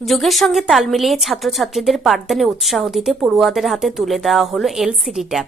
যুগের সঙ্গে তাল মিলিয়ে ছাত্রছাত্রীদের পাঠদানে উৎসাহ দিতে পড়ুয়াদের হাতে তুলে দেওয়া হলো এলসিডি ট্যাব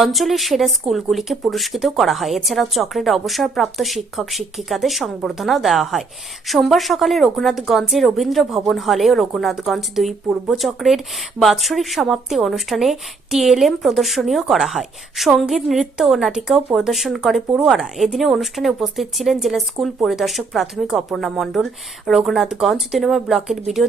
অঞ্চলের সেরা স্কুলগুলিকে পুরস্কৃত করা হয়। এছাড়াও চক্রের অবসরপ্রাপ্ত শিক্ষক, শিক্ষিকাদের সংবর্ধনাও দেওয়া হয়। সোমবার সকালে রঘুনাথগঞ্জে রবীন্দ্র ভবন হলে রঘুনাথগঞ্জ দুই পূর্ব চক্রের বাৎসরিক সমাপ্তি অনুষ্ঠানে টিএলএম প্রদর্শনীও করা হয়। সংগীত, নৃত্য ও নাটিকাও প্রদর্শন করে পড়ুয়ারা। এদিনে অনুষ্ঠানে উপস্থিত ছিলেন জেলা স্কুল পরিদর্শক প্রাথমিক অপর্ণা মণ্ডল, রঘুনাথগঞ্জ দুই নম্বর ব্লকের বিডিও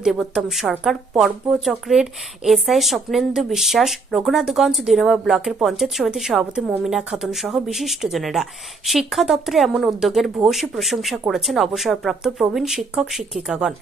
দেবোত্তম সরকার, পর্বচক্রের এসআই স্বপ্নেন্দু বিশ্বাস, রঘুনাথগঞ্জ দুই নম্বর ব্লকের পঞ্চায়েত সমিতির সভাপতি মমিনা খাতুন সহ বিশিষ্টজনেরা। শিক্ষা দপ্তরে এমন উদ্যোগের ভূয়সী প্রশংসা করেছেন অবসরপ্রাপ্ত প্রবীণ শিক্ষক শিক্ষিকাগণ।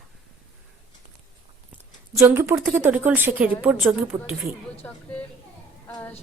জঙ্গিপুর থেকে তরিকুল শেখের রিপোর্ট, জঙ্গিপুর টিভি।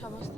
সমস্ত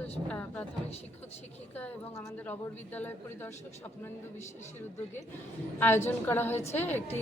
প্রাথমিক শিক্ষক শিক্ষিকা এবং আমাদের অবর বিদ্যালয় পরিদর্শক স্বপ্নেন্দু বিশ্বাসের উদ্যোগে আয়োজন করা হয়েছে একটি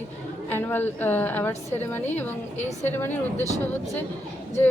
অ্যানুয়াল অ্যাওয়ার্ড সেরেমানি এবং এই সেরেমানির উদ্দেশ্য হচ্ছে যে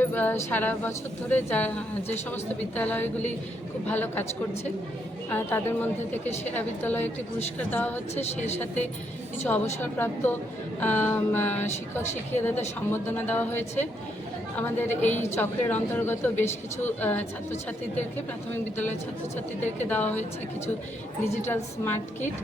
সারা বছর ধরে যা, যে সমস্ত বিদ্যালয়গুলি খুব ভালো কাজ করছে তাদের মধ্যে থেকে সেরা বিদ্যালয়ে একটি পুরস্কার দেওয়া হচ্ছে। সেই সাথে কিছু অবসরপ্রাপ্ত শিক্ষক শিক্ষিকাদের সম্বর্ধনা দেওয়া হয়েছে। আমাদের এই চক্রের অন্তর্গত বেশ কিছু ছাত্রছাত্রীদেরকে, প্রাথমিক বিদ্যালয়ের ছাত্রছাত্রীদেরকে দেওয়া হয়েছে কিছু ডিজিটাল স্মার্ট কিট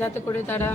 যাতে করে তারা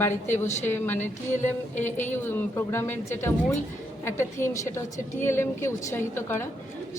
বাড়িতে বসে মানে টিএলএম এই প্রোগ্রামের যেটা মূল একটা থিম সেটা হচ্ছে টিএলএমকে উৎসাহিত করা।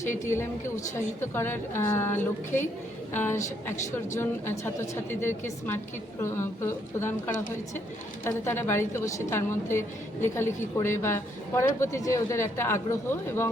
সেই টিএলএমকে উৎসাহিত করার লক্ষ্যেই একশো জন ছাত্রছাত্রীদেরকে স্মার্ট কিট প্রদান করা হয়েছে। তাতে তারা বাড়িতে বসে তার মধ্যে লেখালেখি করে বা পড়ার প্রতি যে ওদের একটা আগ্রহ এবং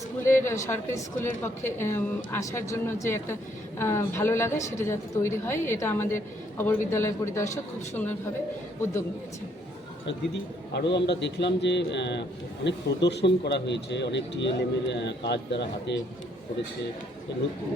স্কুলের সরকারি স্কুলের পক্ষে আসার জন্য যে একটা ভালো লাগা সেটা যাতে তৈরি হয় এটা আমাদের অবর বিদ্যালয় পরিদর্শক খুব সুন্দরভাবে উদ্যোগ নিয়েছে। দিদি আরও আমরা দেখলাম যে অনেক প্রদর্শন করা হয়েছে অনেক টিএলএম এর আহ, কাজ দ্বারা হাতে করেছে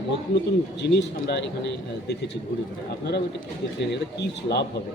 নতুন নতুন জিনিস আমরা এখানে দেখেছি ঘুরে ঘুরে। আপনারাও এটা কি দেখলেন? এটা কী লাভ হবে?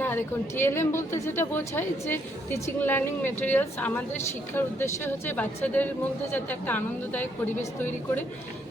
না, দেখুন টিএলএম বলতে যেটা বোঝায় যে টিচিং লার্নিং মেটেরিয়ালস আমাদের শিক্ষার উদ্দেশ্য হচ্ছে বাচ্চাদের মধ্যে যাতে একটা আনন্দদায়ক পরিবেশ তৈরি করে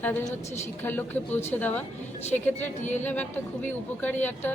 তাদের হচ্ছে শিক্ষার লক্ষ্যে পৌঁছে দেওয়া। সেক্ষেত্রে টিএলএম একটা খুবই উপকারী একটা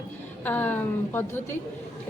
পদ্ধতি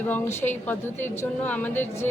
এবং সেই পদ্ধতির জন্য আমাদের যে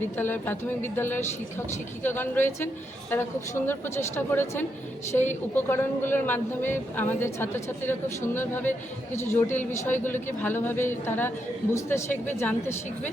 বিদ্যালয়, প্রাথমিক বিদ্যালয়ের শিক্ষক, শিক্ষিকাগণ রয়েছেন, তারা খুব সুন্দর প্রচেষ্টা করেছেন। সেই উপকরণগুলোর মাধ্যমে আমাদের ছাত্রছাত্রীরা খুব সুন্দরভাবে কিছু জটিল বিষয়গুলোকে ভালোভাবে তারা বুঝতে শিখবে জানতে শিখবে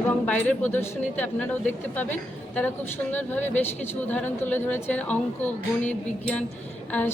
এবং বাইরের প্রদর্শনীতে আপনারাও দেখতে পাবেন। তারা খুব সুন্দরভাবে বেশ কিছু উদাহরণ তুলে ধরেছেন অঙ্ক গণিত বিজ্ঞান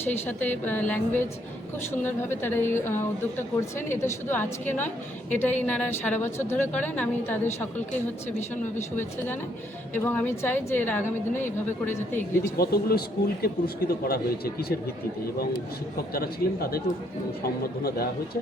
সেই সাথে ল্যাঙ্গুয়েজ খুব সুন্দরভাবে তারা এই উদ্যোগটা করছেন। এটা শুধু আজকে নয় এটা এনারা সারা বছর ধরে করেন। আমি তাদের সকলকে হচ্ছে ভীষণভাবে শুভেচ্ছা জানাই এবং আমি চাই যে এরা আগামী দিনে এইভাবে করে যাতে এগিয়ে কতগুলো স্কুলকে পুরস্কৃত করা হয়েছে? কিসের ভিত্তিতে? এবং শিক্ষক যারা ছিলেন তাদেরকেও সম্বর্ধনা দেওয়া হয়েছে?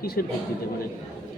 কিসের ভিত্তিতে? মানে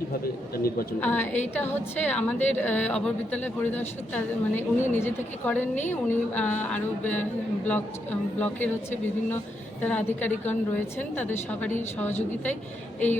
কীভাবে এটা নির্বাচন এইটা হচ্ছে আমাদের অবর বিদ্যালয় পরিদর্শক তাদের মানে উনি নিজে থেকে করেননি উনি আরও ব্লক ব্লকের হচ্ছে বিভিন্ন যারা আধিকারিকগণ রয়েছেন তাদের সবারই সহযোগিতায় এই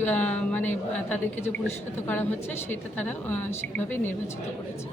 মানে তাদেরকে যে পুরস্কৃত করা হচ্ছে সেটা তারা সেভাবেই নির্বাচিত করেছে।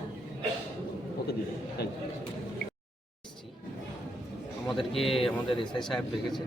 আমাদেরকে আমাদের এসআই সাহেব ডেকেছে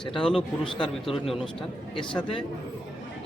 সেটা হলো পুরস্কার বিতরণী অনুষ্ঠান। এর সাথে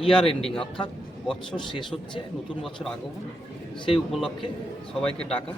ইয়ার এন্ডিং অর্থাৎ বছর শেষ হচ্ছে, নতুন বছর আগমন, সেই উপলক্ষে সবাইকে ডাকা,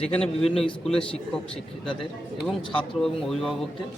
যেখানে বিভিন্ন স্কুলের শিক্ষক, শিক্ষিকাদের এবং ছাত্র এবং অভিভাবকদের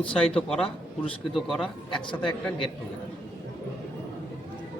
উৎসাহিত করা, পুরস্কৃত করা, একসাথে একটা গেট টুগেদার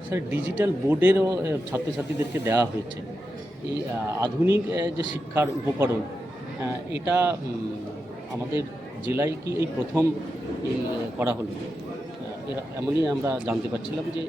স্যার ডিজিটাল বোর্ডেরও ছাত্রছাত্রীদেরকে দেওয়া হয়েছে। এই আধুনিক যে শিক্ষার উপকরণ এটা আমাদের জেলায় কি এই প্রথম, এই করা হলো? এমনই আমরা জানতে পারছিলাম যে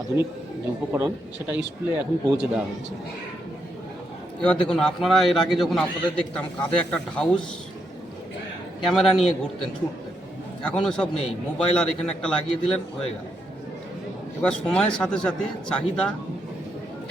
আধুনিক যে উপকরণ সেটা স্কুলে এখন পৌঁছে দেওয়া হচ্ছে। এবার দেখুন, আপনারা এর আগে যখন আপনাদের দেখতাম কাঁধে একটা ঢাউস ক্যামেরা নিয়ে ঘুরতেন, ছুটতেন। এখন সব নেই, মোবাইল আর এখানে একটা লাগিয়ে দিলেন, হয়ে গেল। এবার সময়ের সাথে সাথে চাহিদা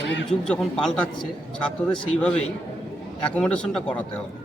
এবং যুগ যখন পাল্টাচ্ছে, ছাত্রদের সেইভাবেই অ্যাকোমোডেশনটা করাতে হবে।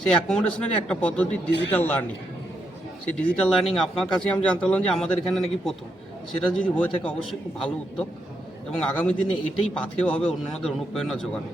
সেই অ্যাকোমোডেশনেরই একটা পদ্ধতি ডিজিটাল লার্নিং সেই ডিজিটাল লার্নিং আপনার কাছে আমি জানতে পারলাম যে আমাদের এখানে নাকি প্রথম। সেটা যদি হয়ে থাকে অবশ্যই খুব ভালো উদ্যোগ এবং আগামী দিনে এটাই পাথেয় হবে অন্যদের অনুপ্রেরণা যোগানো।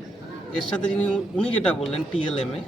এর সাথে যিনি উনি যেটা বললেন টিএলএমে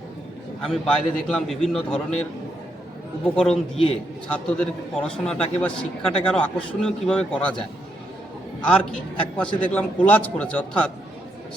আমি বাইরে দেখলাম বিভিন্ন ধরনের উপকরণ দিয়ে ছাত্রদের পড়াশোনাটাকে বা শিক্ষাটাকে আরও আকর্ষণীয় কীভাবে করা যায়। আর কি, এক পাশে দেখলাম কোলাজ করেছে, অর্থাৎ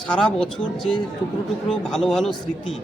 সারা বছর যে টুকরো টুকরো ভালো ভালো স্মৃতি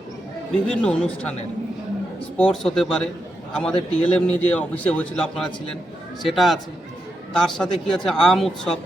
বিভিন্ন অনুষ্ঠানের, স্পোর্টস হতে পারে আমাদের টিএলএম নিয়ে যে অফিসে হয়েছিল, আপনারা ছিলেন, সেটা আছে। তার সাথে কি আছে? আম উৎসব,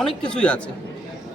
অনেক কিছুই আছে।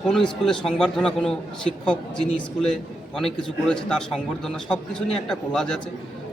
কোনো স্কুলে সংবর্ধনা, কোনো শিক্ষক যিনি স্কুলে অনেক কিছু করেছে, তার সংবর্ধনা সব কিছু নিয়ে একটা কোলাজ আছে।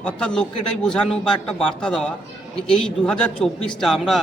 অর্থাৎ লোককে এটাই বোঝানো বা একটা বার্তা দেওয়া যে এই দু হাজার চব্বিশটা আমরা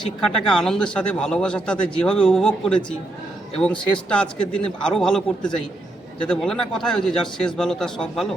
শিক্ষাটাকে আনন্দের সাথে, ভালোবাসার সাথে যেভাবে উপভোগ করেছি এবং শেষটা আজকের দিনে আরও ভালো করতে চাই, যাতে বলে না কথায় ওই যে যার শেষ ভালো, তার সব ভালো।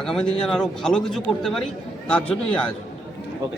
আগামী দিনে যেন আরও ভালো কিছু করতে পারি তার জন্য এই আয়োজন। ওকে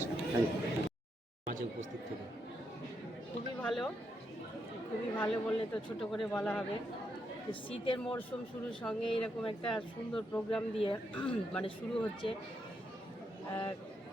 মাঝে উপস্থিত থেকে। খুবই ভালো খুবই ভালো বললে তো ছোট করে বলা হবে। শীতের মরশুম শুরুর সঙ্গে এরকম একটা সুন্দর প্রোগ্রাম দিয়ে মানে শুরু হচ্ছে।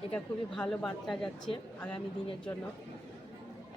এটা খুবই ভালো বার্তা যাচ্ছে আগামী দিনের জন্য।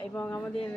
এবং আমাদের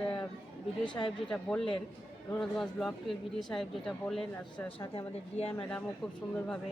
বিডিও সাহেব যেটা বললেন রঘুনাথগঞ্জ ব্লক টুয়ের বিডিও সাহেব যেটা বললেন আর সাথে আমাদের ডিআই ম্যাডামও খুব সুন্দরভাবে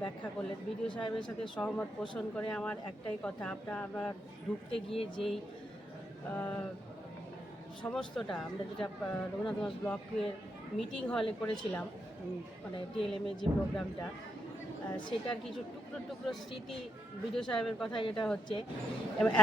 ব্যাখ্যা করলেন। বিডিও সাহেবের সাথে সহমত পোষণ করে আমার একটাই কথা আপনার আমরা ঢুকতে গিয়ে যেই সমস্তটা আমরা যেটা আহ, রঘুনাথগঞ্জ ব্লক টু এর মিটিং হলে করেছিলাম মানে টিএলএম এর যে প্রোগ্রামটা সেটার কিছু টুকরো টুকরো স্মৃতি বিডিও সাহেবের কথা যেটা হচ্ছে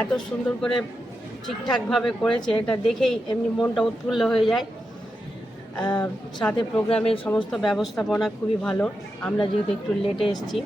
এত সুন্দর করে ঠিকঠাকভাবে করেছে এটা দেখেই এমনি মনটা উৎফুল্ল হয়ে যায়। সাথে প্রোগ্রামের সমস্ত ব্যবস্থাপনা খুবই ভালো। আমরা যেহেতু একটু লেটে এসেছি।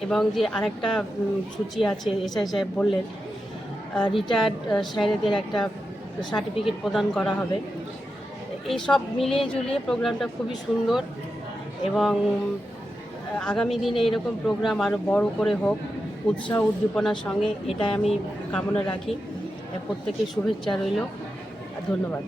এবং যে আরেকটা সূচি আছে এসআই সাহেব বললেন রিটায়ার্ড স্যারেদের একটা সার্টিফিকেট প্রদান করা হবে। এই সব মিলিয়ে ঝুলিয়ে প্রোগ্রামটা খুবই সুন্দর এবং আগামী দিনে এরকম প্রোগ্রাম আরও বড় করে হোক উৎসাহ উদ্দীপনার সঙ্গে এটাই আমি কামনা রাখি। আহ, প্রত্যেকের শুভেচ্ছা রইল। ধন্যবাদ।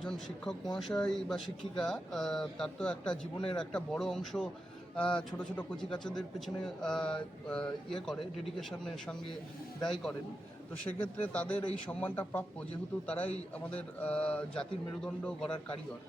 একজন শিক্ষক মহাশয় বা শিক্ষিকা তার তো একটা জীবনের একটা বড় অংশ ছোট ছোট কচিকাচাদের পেছনে ইয়ে করে ডেডিকেশনের সঙ্গে ব্যয় করেন। তো সেক্ষেত্রে তাদের এই সম্মানটা প্রাপ্য, যেহেতু তারাই আমাদের জাতির মেরুদণ্ড গড়ার কারিগর।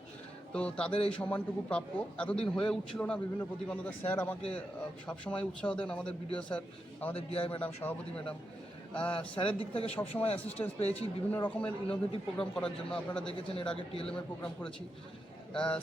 তো তাদের এই সম্মানটুকু প্রাপ্য। এতদিন হয়ে উঠছিল না বিভিন্ন প্রতিবন্ধকতা স্যার আমাকে সবসময় উৎসাহ দেন আমাদের বিডিও স্যার, আমাদের ডিআই ম্যাডাম, সভাপতি ম্যাডাম। স্যারের দিক থেকে সবসময় অ্যাসিস্ট্যান্স পেয়েছি। বিভিন্ন রকমের ইনোভেটিভ প্রোগ্রাম করার জন্য আপনারা দেখেছেন, এর আগে টিএলএম এর প্রোগ্রাম করেছি।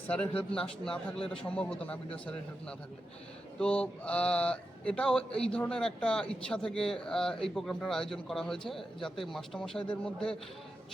স্যারের হেল্প না না থাকলে এটা সম্ভব হতো না ভিডিও স্যারের হেল্প না থাকলে। তো এটাও এই ধরনের একটা ইচ্ছা থেকে এই প্রোগ্রামটার আয়োজন করা হয়েছে, যাতে মাস্টারমশাইদের মধ্যে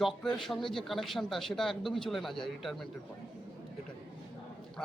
চক্রের সঙ্গে যে কানেকশনটা সেটা একদমই চলে না যায় রিটায়ারমেন্টের পর। এটাই।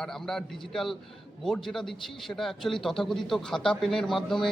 আর আমরা ডিজিটাল বোর্ড যেটা দিচ্ছি সেটা অ্যাকচুয়ালি তথাকথিত খাতা পেনের মাধ্যমে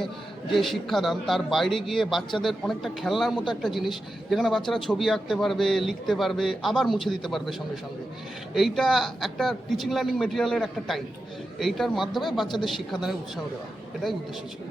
যে শিক্ষাদান তার বাইরে গিয়ে বাচ্চাদের অনেকটা খেলনার মতো একটা জিনিস যেখানে বাচ্চারা ছবি আঁকতে পারবে লিখতে পারবে আবার মুছে দিতে পারবে সঙ্গে সঙ্গে। এইটা একটা টিচিং লার্নিং মেটেরিয়ালের একটা টাইপ এইটার মাধ্যমে বাচ্চাদের শিক্ষাদানের উৎসাহ দেওয়া। এটাই উদ্দেশ্য ছিল।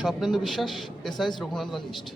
Swapnendu Biswas SIS Raghunathganj east.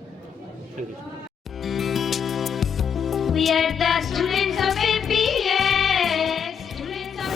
We are the students of APS.